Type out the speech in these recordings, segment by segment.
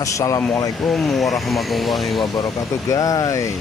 Assalamualaikum warahmatullahi wabarakatuh guys.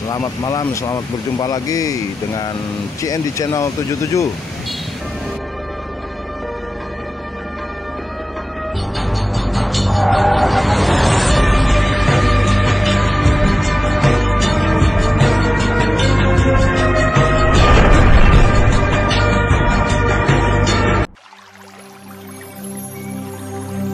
Selamat malam, selamat berjumpa lagi dengan CND Channel 77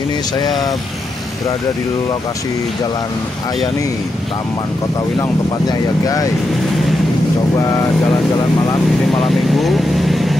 Ini saya berada di lokasi Jalan Ayani, Taman Kota Winang tepatnya ya guys. Coba jalan-jalan malam, ini malam minggu.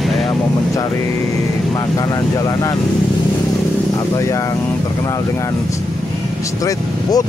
Saya mau mencari makanan jalanan atau yang terkenal dengan street food.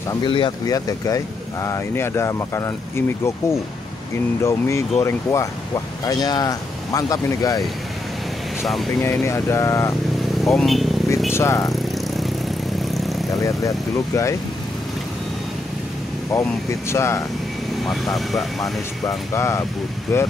Sambil lihat-lihat ya guys. Nah ini ada makanan imigoku, Indomie goreng kuah. Wah kayaknya mantap ini guys sampingnya ini ada home pizza. Kita lihat-lihat dulu guys home pizza. Martabak manis bangka burger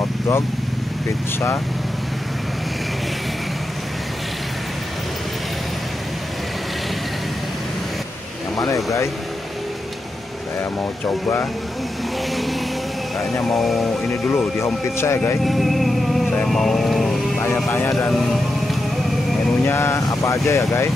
hotdog pizza. Yang mana ya guys saya mau coba kayaknya mau ini dulu di home pizza ya guys. Saya mau tanya-tanya dan menunya apa aja ya guys.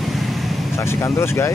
Saksikan terus guys.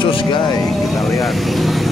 Cus guys kita lihat.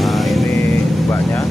Nah ini mbaknya.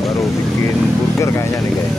Baru bikin burger kayaknya nih guys.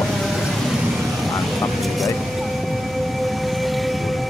Wah mantap guys.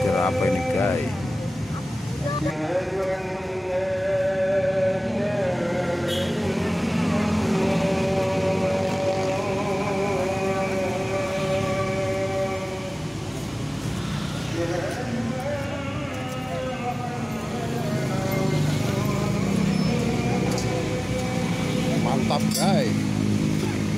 Burger apa ini guys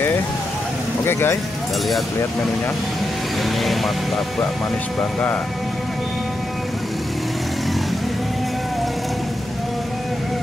oke oke guys kita lihat-lihat menunya ini martabak manis bangka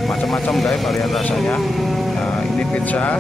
macam-macam guys varian rasanya nah ini pizza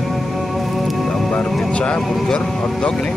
gambar pizza burger hotdog ini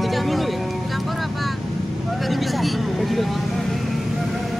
Tiga dulu ya? Campur apa? Tiga bisa. Bagi-bagi.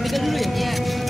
Tiga dulu ya? Iya.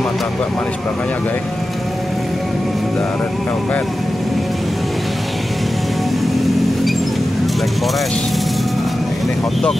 Martabak manis bangkanya guys. Ada red velvet. Black forest. Nah, Ini hotdog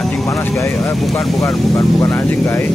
Anjing panas guys. Eh, Bukan bukan bukan bukan anjing guys.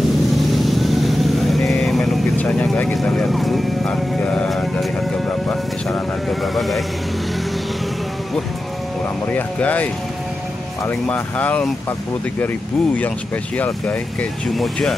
Nah, Ini menu pizzanya guys. Kita lihat dulu Harga dari harga berapa. Kisaran harga berapa guys. Wah murah meriah guys. Paling mahal 43.000 yang spesial guys. Keju moja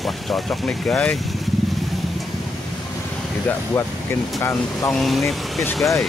Wah cocok nih guys. Tidak buat bikin kantong nipis guys.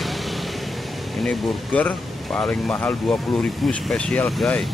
Ini burger paling mahal 20.000 spesial guys.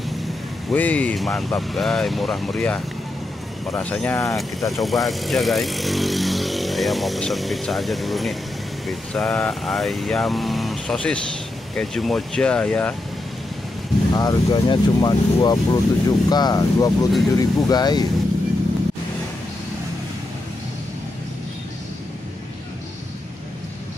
Wih mantap guys. Murah meriah. Rasanya kita coba aja guys. Saya mau pesan pizza aja dulu nih. Pizza ayam sosis keju moja ya. Harganya cuma 27k 27.000 guys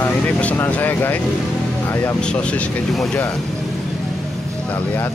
Nah pesanan saya guys. Ayam sosis keju moja. Kita lihat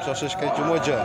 Sosis keju moja.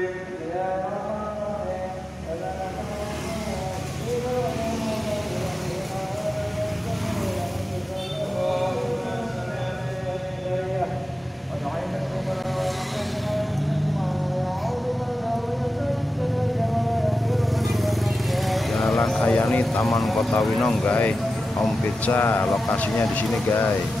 Jalan Ayani Taman Kota Winong, guys. Om Pizza lokasinya di sini, guys.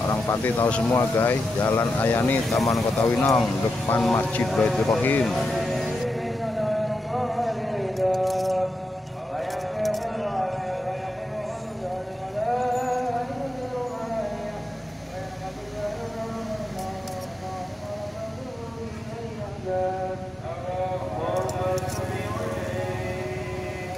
Orang Pati tahu semua, guys. Jalan Ayani Taman Kota Winong, depan Masjid Baitur Rahim.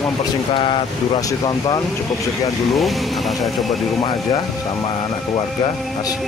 Mempersingkat durasi tonton cukup sekian dulu. Akan saya coba di rumah aja sama anak keluarga.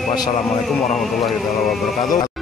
Wassalamualaikum warahmatullahi wabarakatuh.